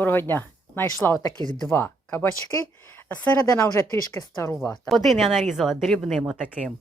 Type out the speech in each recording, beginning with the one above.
Доброго дня. Знайшла отаких два кабачки. Середина вже трішки старувата. Один я нарізала дрібним отаким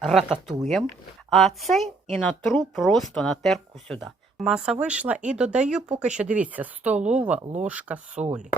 рататуєм, а цей і натру просто на терку сюди. Маса вийшла і додаю поки що, дивіться, столова ложка солі.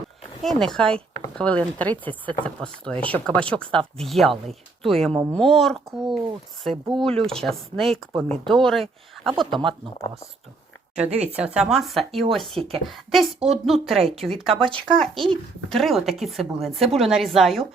І нехай хвилин 30 все це постоє, щоб кабачок став в'ялий. Туємо моркву, цибулю, часник, помідори або томатну пасту. Що, дивіться, оця маса і ось скільки. Десь одну третю від кабачка і три отакі цибули. Цибулю нарізаю,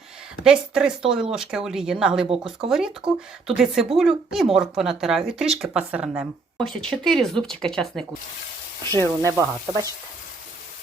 десь три столові ложки олії на глибоку сковорідку, туди цибулю і моркву натираю, і трішки пасернем. Ось чотири зубчика часнику. Жиру небагато, бачите?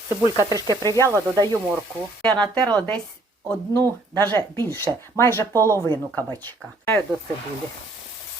Цибулька трішки прив'яла, додаю моркву. Я натерла десь одну, навіть більше, майже половину кабачка. До цибулі.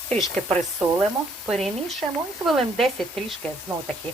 Трішки присолимо, перемішаємо і хвилин 10 трішки знову таки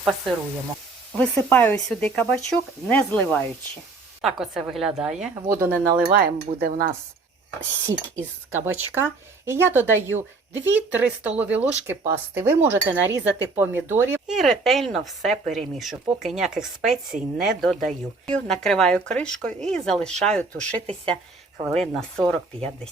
спасируємо. Висипаю сюди кабачок, не зливаючи. Так оце виглядає. Воду не наливаємо, буде в нас сік із кабачка. І я додаю 2-3 столові ложки пасти. Ви можете нарізати помідорів і ретельно все перемішую, поки ніяких спецій не додаю. Накриваю кришкою і залишаю тушитися хвилин на 40-50.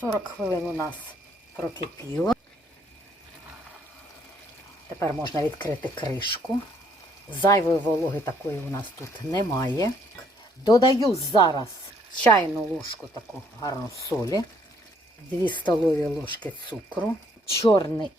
40 хвилин у нас прокипіло. Тепер можна відкрити кришку. Зайвої вологи такої у нас тут немає. Додаю зараз чайну ложку таку гарну солі, 2 столові ложки цукру, чорний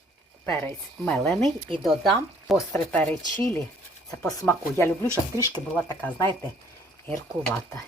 перець мелений і додам острий перець чилі. Це по смаку. Я люблю, щоб трішки була така, знаєте, гіркувата.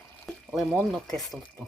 Лимонну кислоту.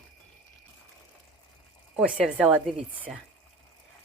Ось я взяла, дивіться,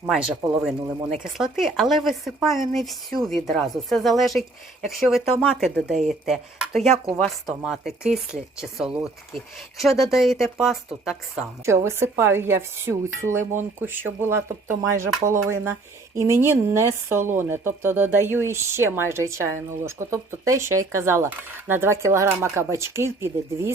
майже половину лимонної кислоти, але висипаю не всю відразу. Це залежить, якщо ви томати додаєте, то як у вас томати, кислі чи солодкі. Якщо додаєте пасту, так само. Що висипаю я всю цю лимонку, що була, тобто майже половина. І мені не солоне, тобто додаю іще майже чайну ложку. Тобто те, що я й казала, на 2 кг кабачків піде 2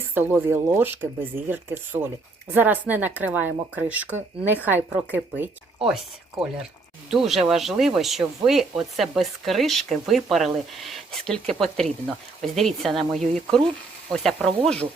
столові ложки без гірки солі. Зараз не накриваємо кришкою, нехай прокипить. Ось колір. Дуже важливо, щоб ви оце без кришки випарили скільки потрібно. Ось дивіться на мою ікру, ось я провожу,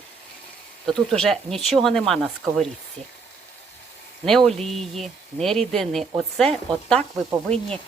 то тут уже нічого нема на сковорідці. Не олії, не рідини. Оце отак ви повинні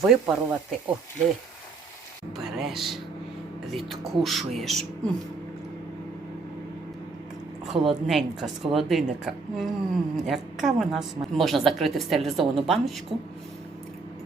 випарувати. О, диви. Береш, відкушуєш. М. Холодненька з холодильника. М, яка вона смачна. Можна закрити в стерилізовану баночку,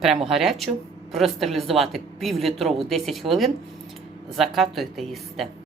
прямо гарячу, простерилізувати півлітрову 10 хвилин, закатуєте їсте.